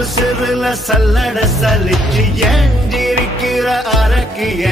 உசுருல சல்லட சலிச்சு ஏஞ்சிருக்கிற அரக்கிய.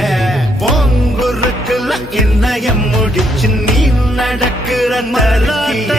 பொங்குருக்குல இன்னயம் முடிச்சு நீ நடக்கிற நரக்கிய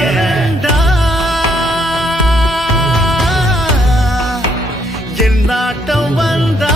என் நாட்டம் வந்தா.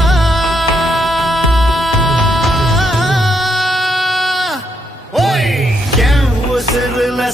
ஓய்!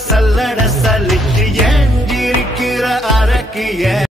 சல்லட சலிச்சு ஏஞ்சிருக்கிற அரக்கிய.